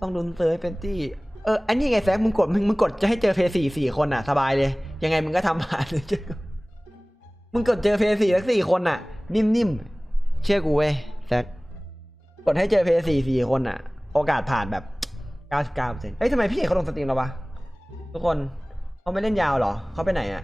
ต้องดุนเซอร์ให้เป็นที่เอออันนี้ไงแซกมึงกดมึงมึงกดจะให้เจอเพย์สี่สี่คนอะ สบายเลย ยังไงมึงก็ทำผ่านเลยเจอมึงกดเจอเพย์สี่ทั้งสี่คนอะ นิ่มๆเชื่อกูเว้ยแซกกดให้เจอเพย์สี่สี่คนอะ โอกาสผ่านแบบเก้าสิบเก้าเปอร์เซ็นต์เฮ้ยทำไมพี่เอกเขาลงสตรีมแล้ววะทุกคนเขาไม่เล่นยาวเหรอเขาไปไหนอะ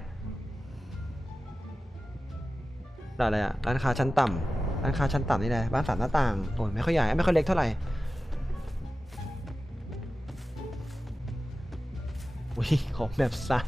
ร้านอะไรอะร้านค้าชั้นต่ำร้านค้าชั้นต่ำนี่แหละบ้านสามหน้าต่างโอ้ยไม่ค่อยใหญ่ไม่ค่อยเล็กเท่าไหร่ อุ้ยของแบบซ้าย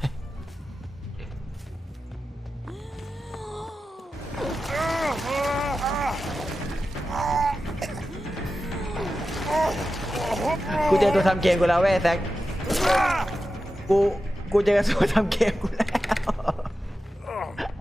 กูเจอตัวทำเกมกูแล้วเว้ยแซกกูกูเจอตัวทำเกมกูแล้ว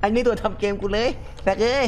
อันนี้ตัวทำเกมกูเลยแซกเอ้ย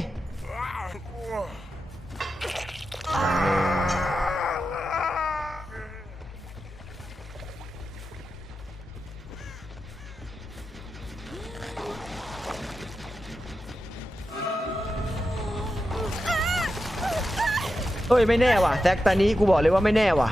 เฮ้ยไม่แน่ว่ะแซกตอนนี้กูบอกเลยว่าไม่แน่ว่ะ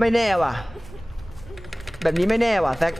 ไม่แน่ว่ะ แบบนี้ไม่แน่ว่ะแซก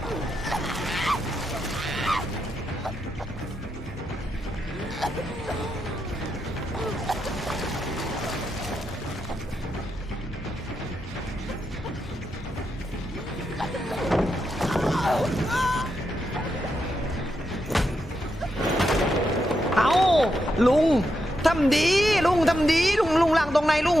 ลุงทำดีลุงลุงหลังตรงไหนลุง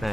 ไหน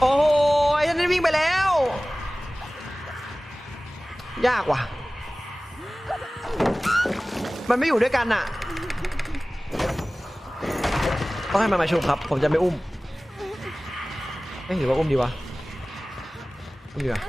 โอ้ยฉันได้วิ่งไปแล้ว ยากว่ะ มันไม่อยู่ด้วยกันน่ะ ต้องให้มันมาชุบครับ ผมจะไม่อุ้มไม่หรือว่าอุ้มดีวะ อุ้มดีวะ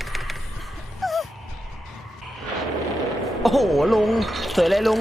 โอ้โหลุงสวยเลยลุง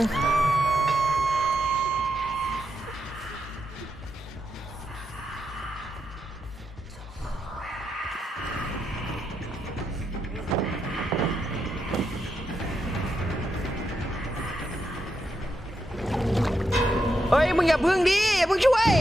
ยมึงอย่าพึ่งดิมึงช่วย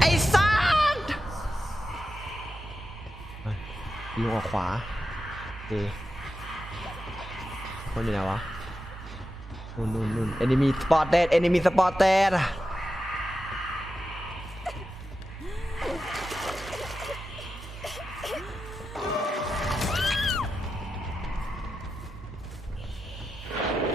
ไอ้ซัดลงออกขวาโอเคคนอยู่ไหนวะนู่นนู่นนู่น enemy spotted enemy spotted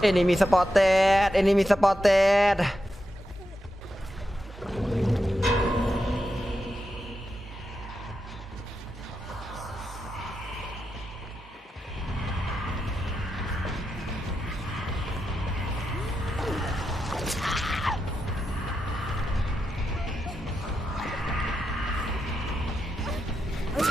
เอ็นมีสปอร์เตดเอ็นมีสปอร์เตด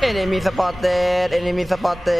เอ็นมีสปอร์เตดเอ็นมีสปอร์เต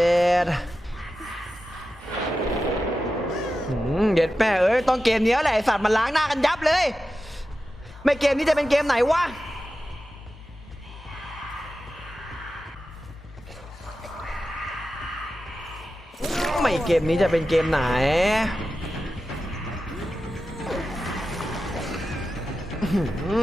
ด ดแม่เอ้ยต้องเกมนี้แหละไอสัตว์มันล้างหน้ากันยับเลย ไม่เกมนี้จะเป็นเกมไหนวะไม่เกมนี้จะเป็นเกมไหน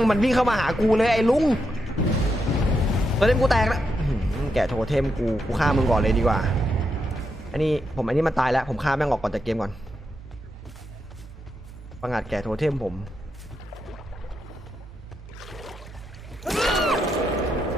มันวิ่งเข้ามาหากูเลยไอ้ลุงโทเทมกูแตกแล้วแกะโทเทมกูกูฆ่ามึงก่อนเลยดีกว่า อันนี้ผมอันนี้มันตายแล้ว ผมฆ่าแม่งออกก่อนจากเกมก่อน ประงาดแก่โทเทมผม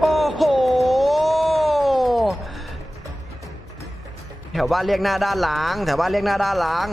โอ้โห แถวบ้านเรียกหน้าด้านหลังแถวบ้านเรียกหน้าด้านหลัง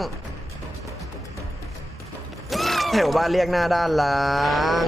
แถวบ้านเรียกหน้าด้านหลัง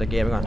จากเกมไปก่อน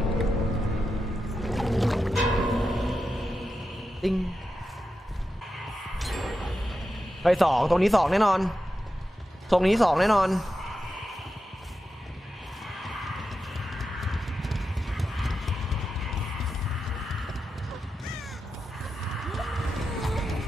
ติ้งไปสองตรงนี้สองแน่นอน ตรงนี้สองแน่นอน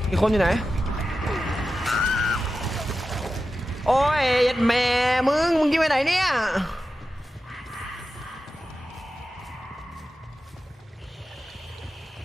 อีกคนอยู่ไหน โอ้ยยัดแม่มึง มึงกินไปไหนเนี่ย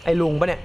ไอ้ลุงปะเนี่ย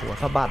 หัวสะบัด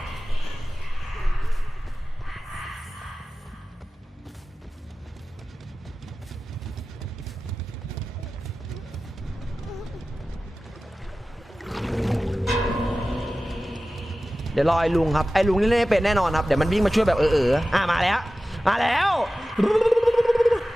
ดี๋ยวรอไอ้ลุงครับไอ้ลุงนี่เล่นไม่เป็นแน่นอนครับเดี๋ยวมันวิ่งมาช่วยแบบเออเอออะมาแล้ว มาแล้ว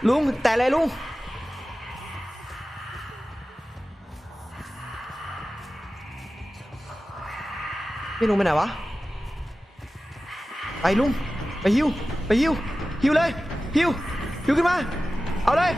ลุงแต่เลยลุงพี่ลุงไปไหนวะไปลุงไปฮิวไปฮิวฮิวเลยฮิวฮิวขึ้นมาเอาเลย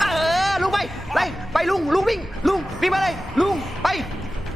เออลุงไปไปไปลุงลุงวิ่งลุงวิ่งไปเลยลุงไป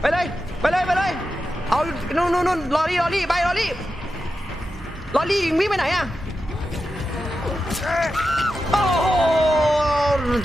ไปเลย ไปเลยไปเลย เอานู่นนู่นนู่นลอรี่ลอรี่ไปลอรี่ลอรี่วิ่งไปไหนอะโอ้โห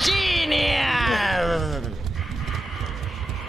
จีเนี่ย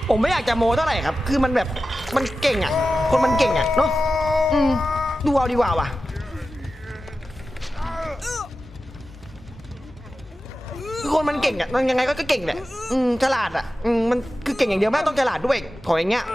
ผมไม่อยากจะโมเท่าไหร่ครับ คือมันแบบมันเก่งอะ คนมันเก่งอะเนาะดูเอาดีกว่าว่ะ คนมันเก่งอะมันยังไงก็เก่งแหละอืมฉลาดอะอืมมันคือเก่งอย่างเดียวไม่ต้องฉลาดด้วยขออย่างเงี้ย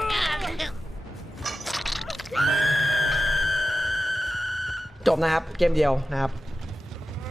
จบนะครับ เกมเดียวนะครับ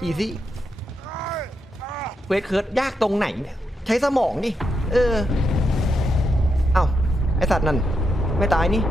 อีซี่เวทเคิร์ดยากตรงไหนเนี่ยใช้สมองดิเออ เอ้า ไอสัตว์นั่น ไม่ตายนี่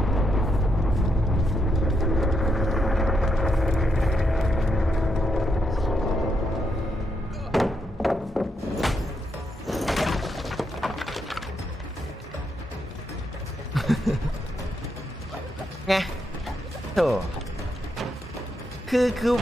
คือคือ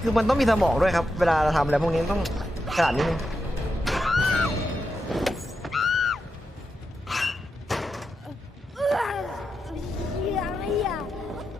คือมันต้องมีสมองด้วยครับ เวลาเราทำอะไรพวกนี้ต้องฉลาดนิดนึง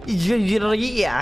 อีเยี่ยระยะ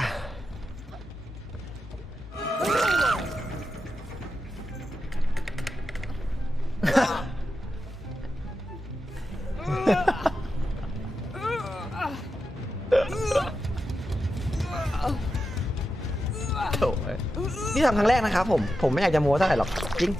ทำครั้งแรกนะครับผมผมไม่อยากจะโม้เท่าไหร่หรอกจริง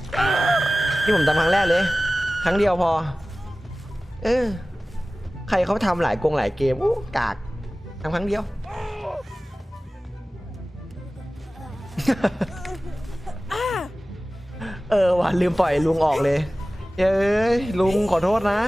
นี่ผมทำครั้งแรกเลย ครั้งเดียวพอ เออ ใครเขาทำหลายกงหลายเกมอู้กากทำครั้งเดียวเออว่ะลืมปล่อยลุงออกเลยเย้ยลุงขอโทษนะ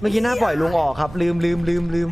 เมื่อกี้หน้าปล่อยลุงออกครับ ลืมลืมลืมลืม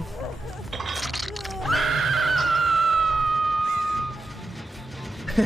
โอ้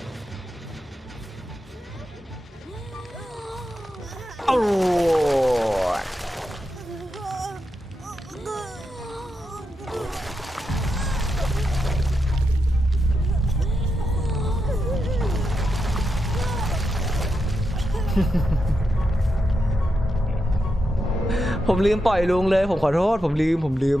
ผมลืมปล่อยลุงเลย ผมขอโทษ ผมลืม ผมลืม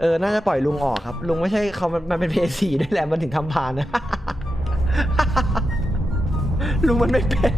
เออ น่าจะปล่อยลุงออกครับ ลุงไม่ใช่เขามันมันเป็นเพย์สี่ด้วยแหละ มันถึงทำผ่านนะ ลุงมันไม่เป็น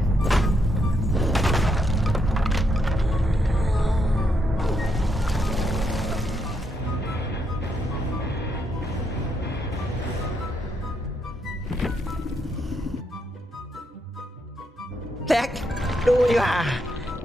ดูดีกว่า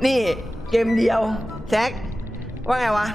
นี่เกมเดียว แซกว่าไงวะ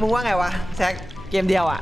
มึงว่าไงวะแซกเกมเดียวอะ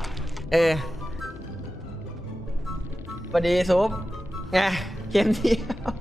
เออสวัสดีซุปไงเกมเดียว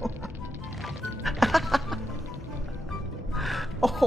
โอ้โห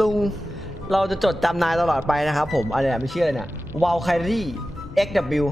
ลุง เราจะจดจำนายตลอดไปนะครับผม อะไรเนี่ยไม่เชื่อเลยเนี่ยวาลไครี่ XW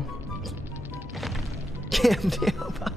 เกมเดียวปะ